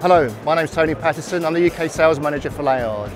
Hello, my name is Tony Patterson. I'm the UK Sales Manager for Leyard.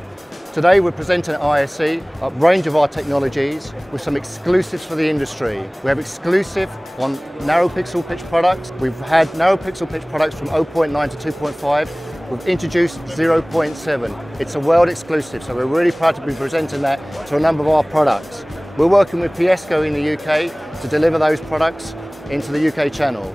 Today we're presenting at ISE a range of our technologies with some exclusives for the industry. We have exclusive on narrow pixel pitch products. We've had narrow pixel pitch products from 0.9 to 2.5. We've introduced 0.7. It's a world exclusive, so we're really proud to be presenting that to a number of our products. We're working with PSCo in the UK to deliver those products into the UK channel.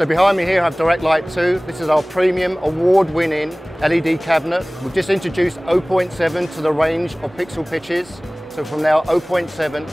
So behind me here I have DirectLight 2. This is our premium award-winning LED cabinet. We've just introduced 0.7 to the range of pixel pitches. So from now 0.7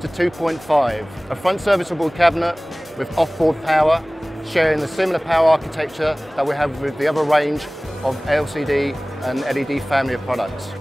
to 2.5. A front serviceable cabinet with off-board power, sharing the similar power architecture that we have with the other range of LCD and LED family of products.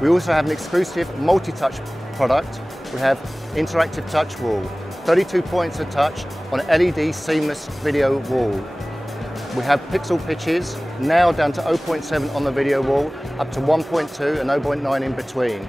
We also have an exclusive multi-touch product. We have interactive touch wall. 32 points of touch on LED seamless video wall. We have pixel pitches now down to 0.7 on the video wall, up to 1.2 and 0.9 in between.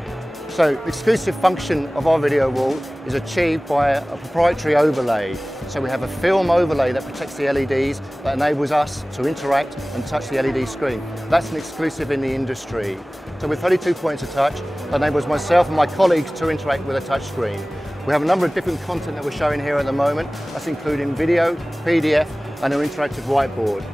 So the exclusive function of our video wall is achieved by a, proprietary overlay. So we have a film overlay that protects the LEDs that enables us to interact and touch the LED screen. That's an exclusive in the industry. So with 32 points of touch, that enables myself and my colleagues to interact with a touch screen. We have a number of different content that we're showing here at the moment. That's including video, PDF and an interactive whiteboard.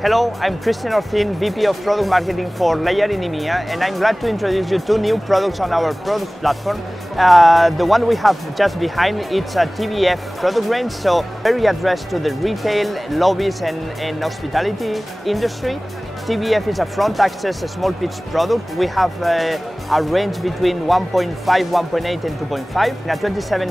Hello, I'm Christian Orcin, VP of Product Marketing for Leyard in EMEA, and I'm glad to introduce you two new products on our product platform. Uh, the one we have just behind, it's a TVF product range, so very addressed to the retail, lobbies and, and hospitality industry. TVF is a front access a small pitch product. We have uh, a range between 1.5, 1.8 and 2.5 in a 27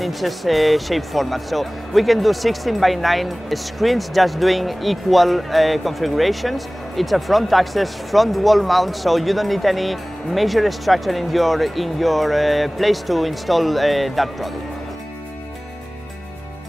inches uh, shape format. So we can do 16 by 9 screens just doing equal uh, configurations. It's a front access, front wall mount, so you don't need any major structure in your, in your uh, place to install uh, that product.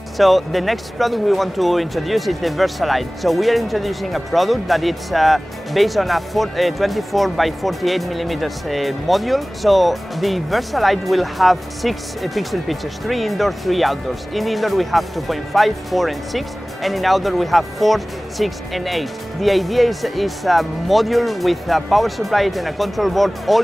So the next product we want to introduce is the Versalight. So we are introducing a product that is uh, based on a four, uh, 24 by 48 millimeters uh, module. So the Versalight will have six uh, pixel pitches, three indoor, three outdoors. In indoor we have 2.5, 4 and 6, and in outdoor we have 4, 6 and 8. The idea is, is a module with a power supply and a control board all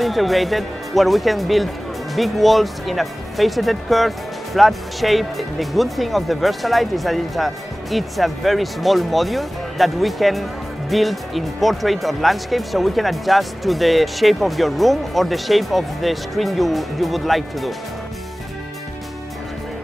integrated where we can build big walls in a faceted curve flat shape. The good thing of the Versalight is that it's a, it's a very small module that we can build in portrait or landscape so we can adjust to the shape of your room or the shape of the screen you, you would like to do.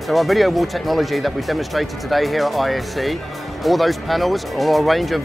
So our video wall technology that we demonstrated today here at ISE, all those panels, all our range of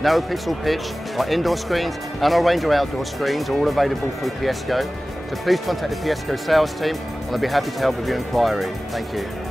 narrow pixel pitch, our indoor screens and our range of outdoor screens are all available through PSCo. So please contact the PSCo sales team and I'll be happy to help with your inquiry. Thank you.